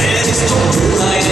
Eres tu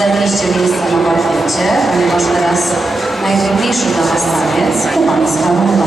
zajęliście miejsca na parkiecie, ponieważ teraz najtrudniejszy dla Was taniec, kubańska rumba.